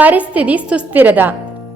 പരിസ്ഥിതി സുസ്ഥിരത.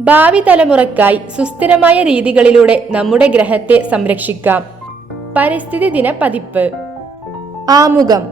ഭാവി തലമുറക്കായി സുസ്ഥിരമായ രീതികളിലൂടെ നമ്മുടെ ഗ്രഹത്തെ സംരക്ഷിക്കാം. പരിസ്ഥിതി ദിന പതിപ്പ്. ആമുഖം.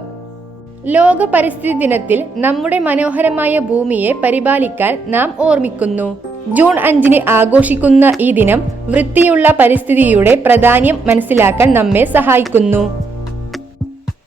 ലോക പരിസ്ഥിതി ദിനത്തിൽ നമ്മുടെ മനോഹരമായ ഭൂമിയെ പരിപാലിക്കാൻ നാം ഓർമ്മിക്കുന്നു. ജൂൺ അഞ്ചിന് ആഘോഷിക്കുന്ന ഈ ദിനം വൃത്തിയുള്ള പരിസ്ഥിതിയുടെ പ്രാധാന്യം മനസ്സിലാക്കാൻ നമ്മെ സഹായിക്കുന്നു.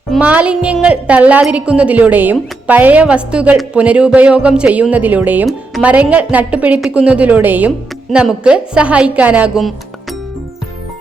മാലിന്യങ്ങൾ തള്ളാതിരിക്കുന്നതിലൂടെയും പഴയ വസ്തുക്കൾ പുനരുപയോഗം ചെയ്യുന്നതിലൂടെയും മരങ്ങൾ നട്ടുപിടിപ്പിക്കുന്നതിലൂടെയും നമുക്ക് സഹായിക്കാനാകും.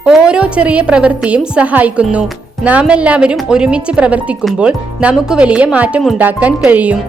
ഓരോ ചെറിയ പ്രവൃത്തിയും സഹായിക്കുന്നു. നാം എല്ലാവരും ഒരുമിച്ച് പ്രവർത്തിക്കുമ്പോൾ നമുക്ക് വലിയ മാറ്റമുണ്ടാക്കാൻ കഴിയും.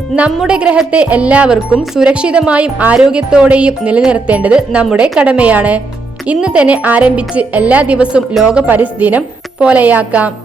നമ്മുടെ ഗ്രഹത്തെ എല്ലാവർക്കും സുരക്ഷിതമായും ആരോഗ്യത്തോടെയും നിലനിർത്തേണ്ടത് നമ്മുടെ കടമയാണ്. ഇന്ന് തന്നെ ആരംഭിച്ച് എല്ലാ ദിവസവും ലോക പരിസ്ഥിതി ദിനം പോലെയാക്കാം.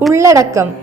ഉള്ളടക്കം.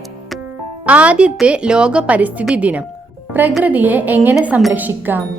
ആദ്യത്തെ ലോക പരിസ്ഥിതി ദിനം. പ്രകൃതിയെ എങ്ങനെ സംരക്ഷിക്കാം?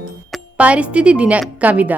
പരിസ്ഥിതി ദിന കവിത.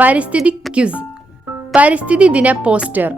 പരിസ്ഥിതി ക്യുസ് പരിസ്ഥിതി ദിന പോസ്റ്റർ.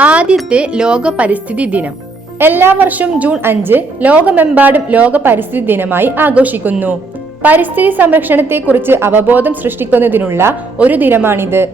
ആദ്യത്തെ ലോക പരിസ്ഥിതി ദിനം. എല്ലാ വർഷവും ജൂൺ അഞ്ച് ലോകമെമ്പാടും ലോക പരിസ്ഥിതി ദിനമായി ആഘോഷിക്കുന്നു. പരിസ്ഥിതി സംരക്ഷണത്തെക്കുറിച്ച് അവബോധം സൃഷ്ടിക്കുന്നതിനുള്ള ഒരു ദിനമാണിത്.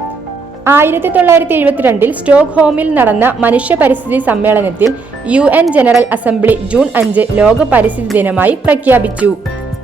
ആയിരത്തി തൊള്ളായിരത്തി എഴുപത്തിരണ്ടിൽ സ്റ്റോക്ക് ഹോമിൽ നടന്ന മനുഷ്യ പരിസ്ഥിതി സമ്മേളനത്തിൽ U N general assembly June അഞ്ച് ലോക പരിസ്ഥിതി ദിനമായി പ്രഖ്യാപിച്ചു.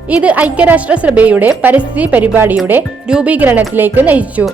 ഇത് ഐക്യരാഷ്ട്ര സഭയുടെ പരിസ്ഥിതി പരിപാടിയുടെ രൂപീകരണത്തിലേക്ക് നയിച്ചു.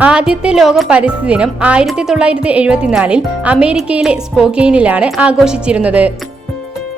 ആദ്യത്തെ ലോക പരിസ്ഥിതി ദിനം ആയിരത്തി തൊള്ളായിരത്തി എഴുപത്തിനാലിൽ അമേരിക്കയിലെ സ്പോക്കെയിനിലാണ് ആഘോഷിച്ചിരുന്നത്.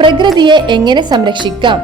പ്രകൃതിയെ എങ്ങനെ സംരക്ഷിക്കാം?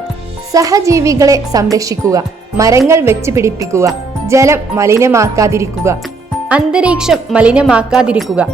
സഹജീവികളെ സംരക്ഷിക്കുക മരങ്ങൾ വെച്ച് പിടിപ്പിക്കുക ജലം മലിനമാക്കാതിരിക്കുക അന്തരീക്ഷം മലിനമാക്കാതിരിക്കുക.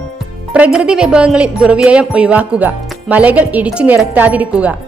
പ്രകൃതി വിഭവങ്ങളിൽ ദുർവ്യയം ഒഴിവാക്കുക. മലകൾ ഇടിച്ചു നിരത്താതിരിക്കുക.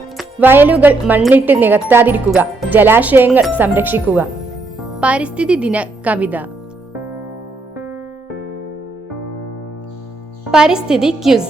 വയലുകൾ മണ്ണിട്ട് നികത്താതിരിക്കുക. ജലാശയങ്ങൾ സംരക്ഷിക്കുക. പരിസ്ഥിതി ദിന കവിത. പരിസ്ഥിതി ക്യൂസ്.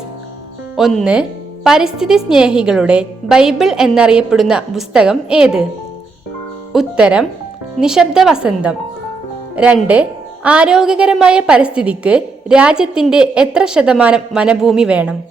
ഒന്ന് പരിസ്ഥിതി സ്നേഹികളുടെ ബൈബിൾ എന്നറിയപ്പെടുന്ന പുസ്തകം ഏത്? ഉത്തരം നിശബ്ദ വസന്തം. രണ്ട് ആരോഗ്യകരമായ പരിസ്ഥിതിക്ക് രാജ്യത്തിന്റെ എത്ര ശതമാനം വനഭൂമി വേണം?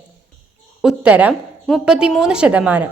ഉത്തരം മുപ്പത്തിമൂന്ന് ശതമാനം.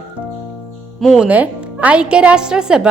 മൂന്ന് ഐക്യരാഷ്ട്രസഭ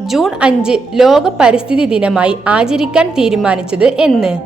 ജൂൺ അഞ്ച് ലോക പരിസ്ഥിതി ദിനമായി ആചരിക്കാൻ തീരുമാനിച്ചത് എന്ന്.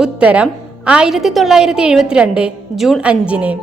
ഉത്തരം ആയിരത്തി തൊള്ളായിരത്തി എഴുപത്തിരണ്ട് ജൂൺ അഞ്ചിന്.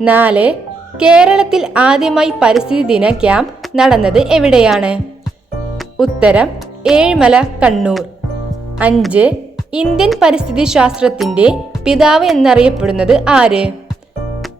നാല് കേരളത്തിൽ ആദ്യമായി പരിസ്ഥിതി ദിന ക്യാമ്പ് നടന്നത് എവിടെയാണ്? ഉത്തരം ഏഴ്മല കണ്ണൂർ. അഞ്ച് ഇന്ത്യൻ പരിസ്ഥിതി ശാസ്ത്രത്തിന്റെ പിതാവ് എന്നറിയപ്പെടുന്നത് ആര്?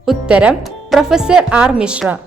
ഉത്തരം പ്രൊഫസർ ആർ മിശ്ര.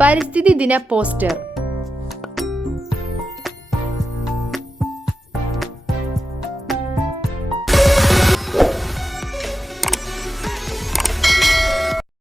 പരിസ്ഥിതി ദിന പോസ്റ്റർ.